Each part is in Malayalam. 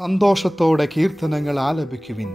സന്തോഷത്തോടെ കീർത്തനങ്ങൾ ആലപിക്കുവിൻ.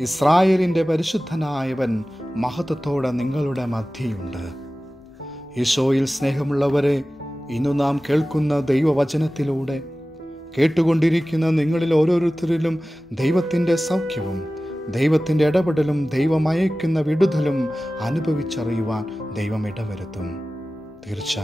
ഇസ്രായേലിന്റെ പരിശുദ്ധനായവൻ മഹത്വത്തോടെ നിങ്ങളുടെ മധ്യയുണ്ട്. ഈശോയിൽ സ്നേഹമുള്ളവരെ ഇന്നു നാം കേൾക്കുന്ന ദൈവവചനത്തിലൂടെ കേട്ടുകൊണ്ടിരിക്കുന്ന നിങ്ങളിൽ ഓരോരുത്തരിലും ദൈവത്തിന്റെ സൗഖ്യവും ദൈവത്തിന്റെ ഇടപെടലും ദൈവമയക്കുന്ന വിടുതലും അനുഭവിച്ചറിയുവാൻ ദൈവം ഇടവരുത്തും. തീർച്ച.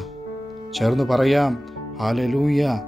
ചേർന്ന് പറയാം ഹാലലൂയ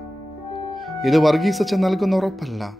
ഇത് വർഗീസച്ച നൽകുന്ന ഉറപ്പല്ല.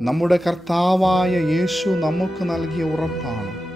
നമ്മുടെ കർത്താവായ യേശു നമുക്ക് നൽകിയ ഉറപ്പാണ്.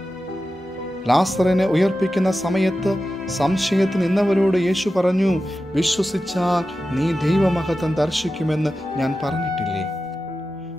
ലാസറിനെ ഉയർപ്പിക്കുന്ന സമയത്ത് സംശയത്തിൽ നിന്നവരോട് യേശു പറഞ്ഞു വിശ്വസിച്ചാൽ നീ ദൈവമഹത്വം ദർശിക്കുമെന്ന് ഞാൻ പറഞ്ഞിട്ടില്ലേ?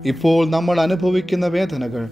ഇപ്പോൾ നമ്മൾ അനുഭവിക്കുന്ന വേദനകൾ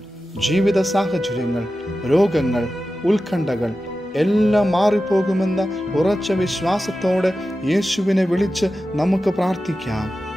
ജീവിത സാഹചര്യങ്ങൾ രോഗങ്ങൾ ഉത്കണ്ഠകൾ എല്ലാം മാറിപ്പോകുമെന്ന ഉറച്ച വിശ്വാസത്തോടെ യേശുവിനെ വിളിച്ച് നമുക്ക് പ്രാർത്ഥിക്കാം.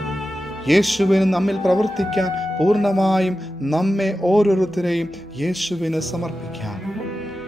യേശുവിന് നമ്മിൽ പ്രവർത്തിക്കാൻ പൂർണമായും നമ്മെ ഓരോരുത്തരെയും യേശുവിന് സമർപ്പിക്കാം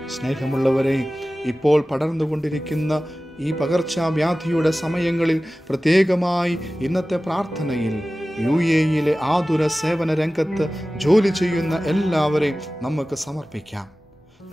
സ്നേഹമുള്ളവരെ ഇപ്പോൾ പടർന്നുകൊണ്ടിരിക്കുന്ന ഈ പകർച്ചവ്യാധിയുടെ സമയങ്ങളിൽ പ്രത്യേകമായി ഇന്നത്തെ പ്രാർത്ഥനയിൽ യു എയിലെ ആതുര സേവന രംഗത്ത് ജോലി ചെയ്യുന്ന എല്ലാവരെയും നമുക്ക് സമർപ്പിക്കാം.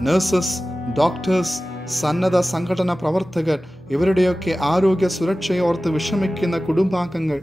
നഴ്സസ് ഡോക്ടേഴ്സ് സന്നദ്ധ സംഘടന പ്രവർത്തകർ ഇവരുടെയൊക്കെ ആരോഗ്യ സുരക്ഷയോർത്ത് വിഷമിക്കുന്ന കുടുംബാംഗങ്ങൾ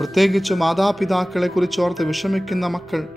പ്രത്യേകിച്ച് മാതാപിതാക്കളെ കുറിച്ചോർത്ത് വിഷമിക്കുന്ന മക്കൾ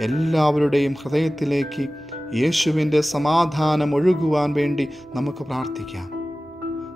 എല്ലാവരുടെയും ഹൃദയത്തിലേക്ക് യേശുവിന്റെ സമാധാനം ഒഴുകുവാൻ വേണ്ടി നമുക്ക് പ്രാർത്ഥിക്കാം.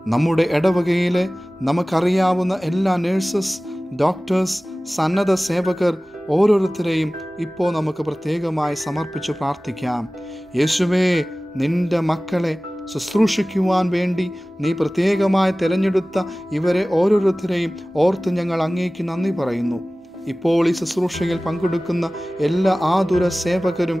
നമ്മുടെ ഇടവകയിലെ നമുക്കറിയാവുന്ന എല്ലാ നേഴ്സസ് ഡോക്ടേഴ്സ് സന്നദ്ധ സേവകർ ഓരോരുത്തരെയും ഇപ്പോൾ നമുക്ക് പ്രത്യേകമായി സമർപ്പിച്ച് പ്രാർത്ഥിക്കാം. യേശുവേ നിന്റെ മക്കളെ ശുശ്രൂഷിക്കുവാൻ വേണ്ടി നീ പ്രത്യേകമായി തിരഞ്ഞെടുത്ത ഇവരെ ഓരോരുത്തരെയും ഓർത്ത് ഞങ്ങൾ അങ്ങേക്ക് നന്ദി പറയുന്നു. ഇപ്പോൾ ഈ ശുശ്രൂഷയിൽ പങ്കെടുക്കുന്ന എല്ലാ ആതുര സേവകരും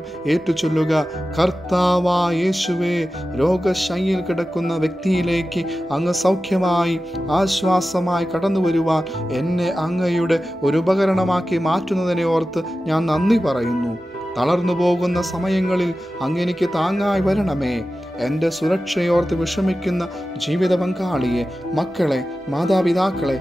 ഏറ്റുചൊല്ലുക കർത്താവാ യേശുവേ രോഗശൈലിയിൽ കിടക്കുന്ന വ്യക്തിയിലേക്ക് അങ്ങ് സൗഖ്യമായി ആശ്വാസമായി കടന്നു വരുവാൻ എന്നെ അങ്ങയുടെ ഒരു ഉപകരണമാക്കി മാറ്റുന്നതിനെ ഓർത്ത് ഞാൻ നന്ദി പറയുന്നു. തളർന്നു പോകുന്ന സമയങ്ങളിൽ അങ്ങെനിക്ക് താങ്ങായി വരണമേ. എന്റെ സുരക്ഷയോർത്ത് വിഷമിക്കുന്ന ജീവിത പങ്കാളിയെ മക്കളെ മാതാപിതാക്കളെ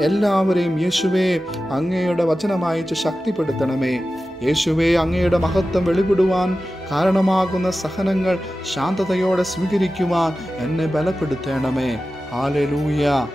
എല്ലാവരെയും യേശുവേ അങ്ങയുടെ വചനമയച്ച് ശക്തിപ്പെടുത്തണമേ. യേശുവേ അങ്ങയുടെ മഹത്വം വെളിപ്പെടുവാൻ കാരണമാകുന്ന സഹനങ്ങൾ ശാന്തതയോടെ സ്വീകരിക്കുവാൻ എന്നെ ബലപ്പെടുത്തണമേ. ആലലൂയ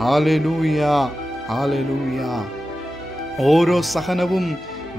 ആലലൂയ ആലലൂയ ഓരോ സഹനവും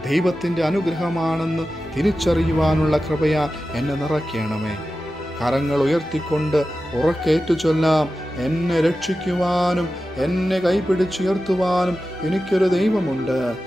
ദൈവത്തിന്റെ അനുഗ്രഹമാണെന്ന് തിരിച്ചറിയുവാനുള്ള കൃപയാൽ എന്നെ നിറയ്ക്കണമേ. കരങ്ങൾ ഉയർത്തിക്കൊണ്ട് ഉറക്കേറ്റു ചൊല്ലാം എന്നെ രക്ഷിക്കുവാനും എന്നെ കൈപിടിച്ചുയർത്തുവാനും എനിക്കൊരു ദൈവമുണ്ട്.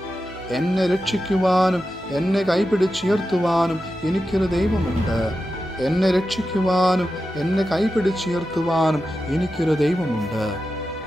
എന്നെ രക്ഷിക്കുവാനും എന്നെ കൈപിടിച്ചുയർത്തുവാനും എനിക്കൊരു ദൈവമുണ്ട്. എന്നെ രക്ഷിക്കുവാനും എന്നെ കൈപിടിച്ചുയർത്തുവാനും എനിക്കൊരു ദൈവമുണ്ട്.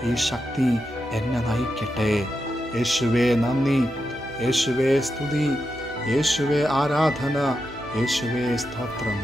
ഈ ശക്തി എന്നെ നയിക്കട്ടെ. യേശുവേ നന്ദി. യേശുവേ സ്തുതി. യേശുവേ ആരാധന. യേശുവേ സ്തോത്രം.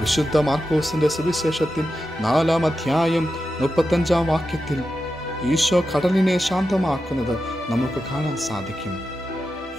വിശുദ്ധ മാർക്കോസിന്റെ സുവിശേഷത്തിൽ നാലാം അധ്യായം മുപ്പത്തഞ്ചാം വാക്യത്തിൽ ഈശോ കടലിനെ ശാന്തമാക്കുന്നത് നമുക്ക് കാണാൻ സാധിക്കും.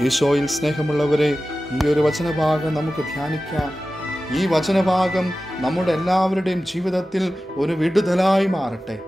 ഈശോയിൽ സ്നേഹമുള്ളവരെ ഈ ഒരു വചനഭാഗം നമുക്ക് ധ്യാനിക്കാം. ഈ വചനഭാഗം നമ്മുടെ എല്ലാവരുടെയും ജീവിതത്തിൽ ഒരു വിടുതലായി മാറട്ടെ.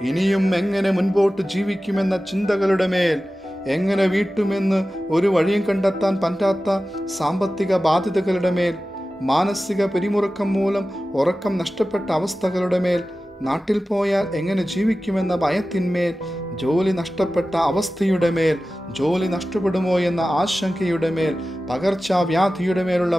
ഇനിയും എങ്ങനെ മുൻപോട്ട് ജീവിക്കുമെന്ന ചിന്തകളുടെ മേൽ എങ്ങനെ വീട്ടുമെന്ന് ഒരു വഴിയും കണ്ടെത്താൻ പറ്റാത്ത സാമ്പത്തിക ബാധ്യതകളുടെ മേൽ മാനസിക പിരിമുറുക്കം മൂലം ഉറക്കം നഷ്ടപ്പെട്ട അവസ്ഥകളുടെ മേൽ നാട്ടിൽ പോയാൽ എങ്ങനെ ജീവിക്കുമെന്ന ഭയത്തിന്മേൽ ജോലി നഷ്ടപ്പെട്ട അവസ്ഥയുടെ മേൽ ജോലി നഷ്ടപ്പെടുമോ എന്ന ആശങ്കയുടെ മേൽ പകർച്ചവ്യാധിയുടെ മേലുള്ള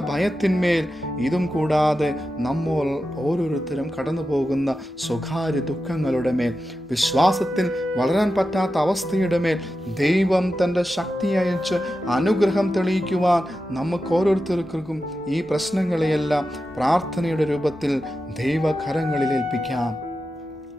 ഭയത്തിന്മേൽ ഇതും കൂടാതെ നമ്മൾ ഓരോരുത്തരും കടന്നു പോകുന്ന സ്വകാര്യ ദുഃഖങ്ങളുടെ മേൽ വിശ്വാസത്തിൽ വളരാൻ പറ്റാത്ത അവസ്ഥയുടെ മേൽ ദൈവം തന്റെ ശക്തി അയച്ച് അനുഗ്രഹം തെളിയിക്കുവാൻ നമുക്ക് ഓരോരുത്തർക്കും ഈ പ്രശ്നങ്ങളെയെല്ലാം പ്രാർത്ഥനയുടെ രൂപത്തിൽ ദൈവകരങ്ങളിൽ ഏൽപ്പിക്കാം.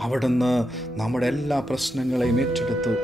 അവിടുന്ന് നമ്മുടെ എല്ലാ പ്രശ്നങ്ങളെയും ഏറ്റെടുത്തു.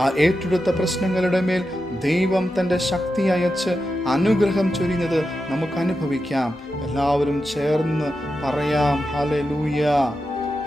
ആ ഏറ്റെടുത്ത പ്രശ്നങ്ങളുടെ മേൽ ദൈവം തന്റെ ശക്തി അയച്ച് അനുഗ്രഹം ചൊരിഞ്ഞത് നമുക്ക് അനുഭവിക്കാം. എല്ലാവരും ചേർന്ന് പറയാം ഹാലലൂയ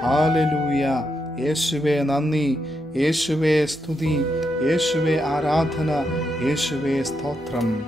ഹാലലൂയ യേശുവേ നന്ദി. യേശുവേ സ്തുതി. യേശുവേ ആരാധന. യേശുവേ സ്തോത്രം.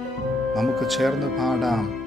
നമുക്ക് ചേർന്ന് പാടാം.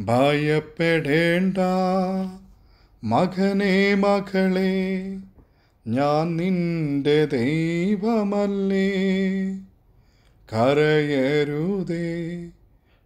ഭയപ്പെടേണ്ട മകനെ മകളെ ഞാൻ നിന്റെ ദൈവമല്ലേ. കരയരുതേ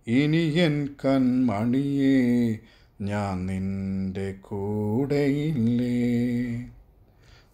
ഇനി എൻ കൺമണിയേ ഞാൻ നിന്റെ കൂടെയില്ലേ.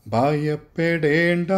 ഭയപ്പെടേണ്ട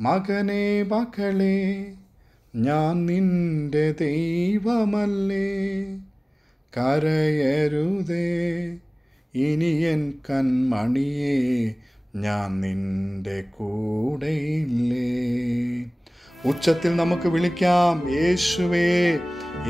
മകനെ മകളെ ഞാൻ നിന്റെ ദൈവമല്ലേ. കരയരുതേ ഇനി എൻ കൺമണിയേ ഞാൻ നിന്റെ കൂടെയില്ലേ? ഉച്ചത്തിൽ നമുക്ക് വിളിക്കാം യേശുവേ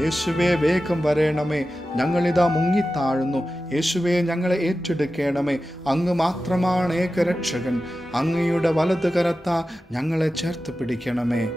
യേശുവേ വേഗം വരേണമേ. ഞങ്ങളിതാ മുങ്ങിത്താഴുന്നു. യേശുവേ ഞങ്ങളെ ഏറ്റെടുക്കണമേ. അങ്ങ് മാത്രമാണ് ഏകരക്ഷകൻ. അങ്ങയുടെ വലത് കരത്താ ഞങ്ങളെ ചേർത്ത് പിടിക്കണമേ.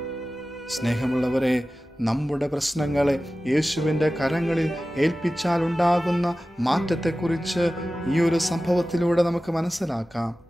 സ്നേഹമുള്ളവരെ നമ്മുടെ പ്രശ്നങ്ങളെ യേശുവിന്റെ കരങ്ങളിൽ ഏൽപ്പിച്ചാൽ ഉണ്ടാകുന്ന മാറ്റത്തെക്കുറിച്ച് ഈ ഒരു സംഭവത്തിലൂടെ നമുക്ക് മനസ്സിലാക്കാം.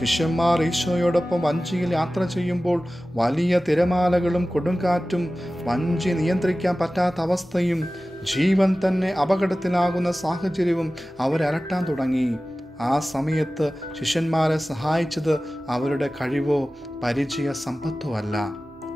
ശിഷ്യന്മാർ ഈശോയോടൊപ്പം വഞ്ചിയിൽ യാത്ര ചെയ്യുമ്പോൾ വലിയ തിരമാലകളും കൊടുങ്കാറ്റും വഞ്ചി നിയന്ത്രിക്കാൻ പറ്റാത്ത അവസ്ഥയും ജീവൻ തന്നെ അപകടത്തിലാകുന്ന സാഹചര്യവും അവരെ അലട്ടാൻ തുടങ്ങി. ആ സമയത്ത് ശിഷ്യന്മാരെ സഹായിച്ചത് അവരുടെ കഴിവോ പരിചയ സമ്പത്തോ അല്ല.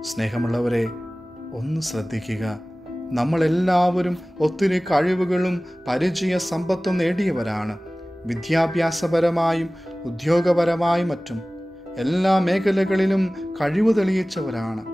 സ്നേഹമുള്ളവരെ ഒന്ന് ശ്രദ്ധിക്കുക. നമ്മളെല്ലാവരും ഒത്തിരി കഴിവുകളും പരിചയ സമ്പത്തും നേടിയവരാണ്. വിദ്യാഭ്യാസപരമായും ഉദ്യോഗപരമായും മറ്റും. എല്ലാ മേഖലകളിലും കഴിവ് തെളിയിച്ചവരാണ്.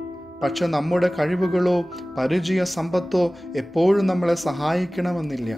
പക്ഷെ നമ്മുടെ കഴിവുകളോ പരിചയ സമ്പത്തോ എപ്പോഴും നമ്മളെ സഹായിക്കണമെന്നില്ല.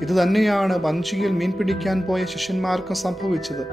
ഇത് തന്നെയാണ് വഞ്ചിയിൽ മീൻ പിടിക്കാൻ പോയ ശിഷ്യന്മാർക്ക് സംഭവിച്ചത്.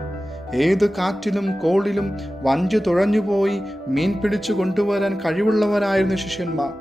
ഏത് കാറ്റിലും കോളിലും വഞ്ചി തുഴഞ്ഞുപോയി മീൻ പിടിച്ചു കൊണ്ടുവരാൻ കഴിവുള്ളവരായിരുന്നു ശിഷ്യന്മാർ.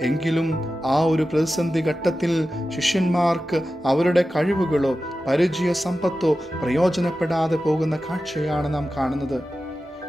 എങ്കിലും ആ ഒരു പ്രതിസന്ധി ഘട്ടത്തിൽ ശിഷ്യന്മാർക്ക് അവരുടെ കഴിവുകളോ പരിചയ സമ്പത്തോ പ്രയോജനപ്പെടാതെ പോകുന്ന കാഴ്ചയാണ് നാം കാണുന്നത്.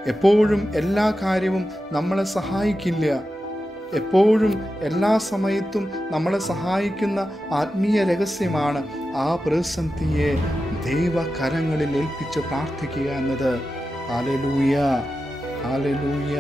എപ്പോഴും എല്ലാ കാര്യവും നമ്മളെ സഹായിക്കില്ല. എപ്പോഴും എല്ലാ സമയത്തും നമ്മളെ സഹായിക്കുന്ന ആത്മീയ രഹസ്യമാണ് ആ പ്രതിസന്ധിയെ ദൈവകരങ്ങളിൽ ഏൽപ്പിച്ച് പ്രാർത്ഥിക്കുക എന്നത്. ആലലൂയ ആലലൂയ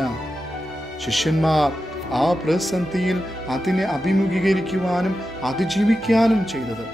ശിഷ്യന്മാർ ആ പ്രതിസന്ധിയിൽ അതിനെ അഭിമുഖീകരിക്കുവാനും അതിജീവിക്കാനും ചെയ്തത്.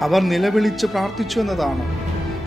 അവർ നിലവിളിച്ച് പ്രാർത്ഥിച്ചു എന്നതാണ്.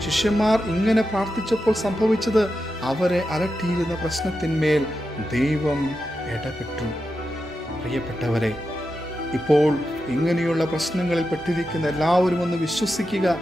ശിഷ്യന്മാർ ഇങ്ങനെ പ്രാർത്ഥിച്ചപ്പോൾ സംഭവിച്ചത് അവരെ അലട്ടിയിരുന്ന പ്രശ്നത്തിന്മേൽ ദൈവം ഇടപെട്ടു. പ്രിയപ്പെട്ടവരെ ഇപ്പോൾ ഇങ്ങനെയുള്ള പ്രശ്നങ്ങളിൽ പെട്ടിരിക്കുന്ന എല്ലാവരും ഒന്ന് വിശ്വസിക്കുക.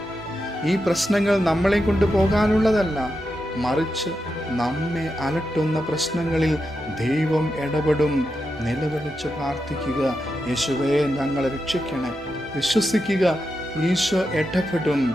ഈ പ്രശ്നങ്ങൾ നമ്മളെ കൊണ്ട് പോകാനുള്ളതല്ല മറിച്ച് നമ്മെ അലട്ടുന്ന പ്രശ്നങ്ങളിൽ ദൈവം ഇടപെടും. നിലവിളിച്ച് പ്രാർത്ഥിക്കുക. യേശുവേ ഞങ്ങളെ രക്ഷിക്കണേ. വിശ്വസിക്കുക. ഈശോ ഇടപെടും.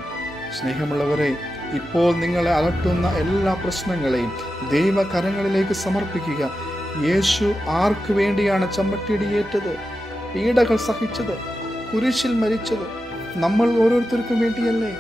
സ്നേഹമുള്ളവരെ ഇപ്പോൾ നിങ്ങളെ അലട്ടുന്ന എല്ലാ പ്രശ്നങ്ങളെയും ദൈവകരങ്ങളിലേക്ക് സമർപ്പിക്കുക. യേശു ആർക്കു വേണ്ടിയാണ് ചമ്മട്ടിടിയേറ്റത് പീഡകൾ സഹിച്ചത് കുരിശിൽ മരിച്ചത് നമ്മൾ ഓരോരുത്തർക്കും വേണ്ടിയല്ലേ?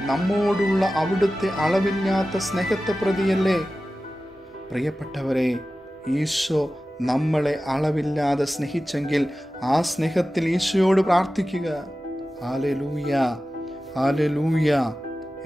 നമ്മോടുള്ള അവിടുത്തെ അളവില്ലാത്ത സ്നേഹത്തെ പ്രതിയല്ലേ? പ്രിയപ്പെട്ടവരെ ഈശോ നമ്മളെ അളവില്ലാതെ സ്നേഹിച്ചെങ്കിൽ ആ സ്നേഹത്തിൽ ഈശോയോട് പ്രാർത്ഥിക്കുക. ആലലൂയ ആലലൂയ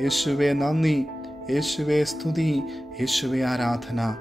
യേശുവേ നന്ദി യേശുവേ സ്തുതി യേശുവേ ആരാധന.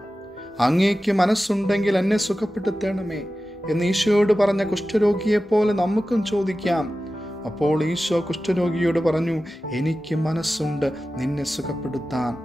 അങ്ങേക്ക് മനസ്സുണ്ടെങ്കിൽ എന്നെ സുഖപ്പെടുത്തണമേ എന്ന് ഈശോയോട് പറഞ്ഞ കുഷ്ഠരോഗിയെപ്പോലെ നമുക്കും ചോദിക്കാം. അപ്പോൾ ഈശോ കുഷ്ഠരോഗിയോട് പറഞ്ഞു എനിക്ക് മനസ്സുണ്ട് നിന്നെ സുഖപ്പെടുത്താൻ.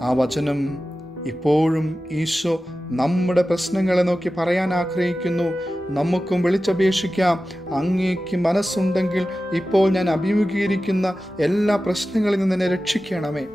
ആ വചനം ഇപ്പോഴും ഈശോ നമ്മുടെ പ്രശ്നങ്ങളെ നോക്കി പറയാൻ ആഗ്രഹിക്കുന്നു. നമുക്കും വിളിച്ചപേക്ഷിക്കാം അങ്ങേക്ക് മനസ്സുണ്ടെങ്കിൽ ഇപ്പോൾ ഞാൻ അഭിമുഖീകരിക്കുന്ന എല്ലാ പ്രശ്നങ്ങളിൽ നിന്ന് എന്നെ രക്ഷിക്കണമേ.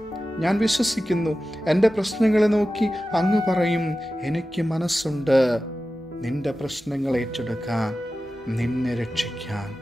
ഞാൻ വിശ്വസിക്കുന്നു. എന്റെ പ്രശ്നങ്ങളെ നോക്കി അങ്ങ് പറയും എനിക്ക് മനസ്സുണ്ട്. നിന്റെ പ്രശ്നങ്ങൾ ഏറ്റെടുക്കാൻ നിന്നെ രക്ഷിക്കാൻ.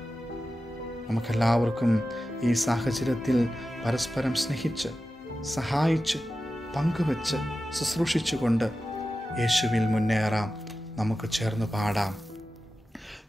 നമുക്കെല്ലാവർക്കും ഈ സാഹചര്യത്തിൽ പരസ്പരം സ്നേഹിച്ച് സഹായിച്ച് പങ്കുവച്ച് ശുശ്രൂഷിച്ചുകൊണ്ട് യേശുവിൽ മുന്നേറാം. നമുക്ക് ചേർന്ന് പാടാം.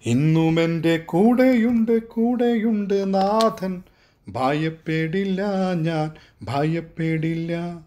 ഇന്നും എന്റെ കൂടെയുണ്ട് കൂടെയുണ്ട് നാഥൻ. ഭയപ്പെടില്ല ഞാൻ ഭയപ്പെടില്ല.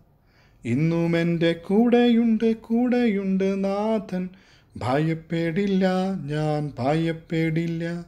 ഇന്നും എന്റെ കൂടെയുണ്ട് കൂടെയുണ്ട് നാഥൻ. ഭയപ്പെടില്ല ഞാൻ ഭയപ്പെടില്ല.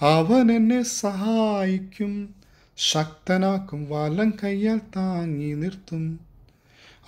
അവൻ എന്നെ സഹായിക്കും ശക്തനാക്കും വലം കയ്യാൽ താങ്ങി നിർത്തും.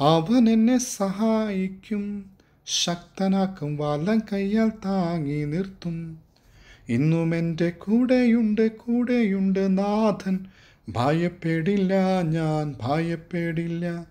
അവൻ എന്നെ സഹായിക്കും ശക്തനാക്കും വലം കയ്യാൽ താങ്ങി നിർത്തും. ഇന്നും എന്റെ കൂടെയുണ്ട് കൂടെയുണ്ട് നാഥൻ. ഭയപ്പെടില്ല ഞാൻ ഭയപ്പെടില്ല.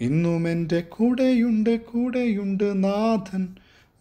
ഇന്നും എന്റെ കൂടെയുണ്ട് കൂടെയുണ്ട് നാഥൻ.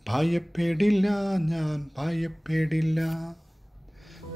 ഭയപ്പെടില്ല ഞാൻ ഭയപ്പെടില്ല.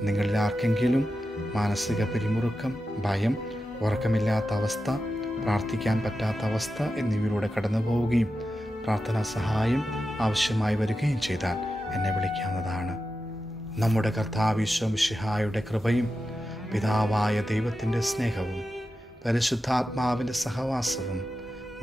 നിങ്ങളിൽ ആർക്കെങ്കിലും മാനസിക പിരിമുറുക്കം ഭയം ഉറക്കമില്ലാത്ത അവസ്ഥ പ്രാർത്ഥിക്കാൻ പറ്റാത്ത അവസ്ഥ എന്നിവയിലൂടെ കടന്നു പോവുകയും പ്രാർത്ഥനാ സഹായം ആവശ്യമായി വരികയും ചെയ്താൽ എന്നെ വിളിക്കാവുന്നതാണ്. നമ്മുടെ കർത്താവിശ്വമിഷിഹായുടെ കൃപയും പിതാവായ ദൈവത്തിന്റെ സ്നേഹവും പരിശുദ്ധാത്മാവിന്റെ സഹവാസവും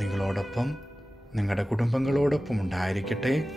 നിങ്ങളോടൊപ്പം നിങ്ങളുടെ കുടുംബങ്ങളോടൊപ്പം ഉണ്ടായിരിക്കട്ടെ.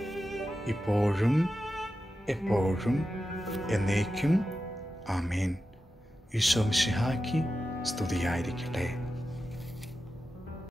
ഇപ്പോഴും എപ്പോഴും എന്നേക്കും. ആമേൻ. ഈശോ മിശിഹാക്കി സ്തുതിയായിരിക്കട്ടെ.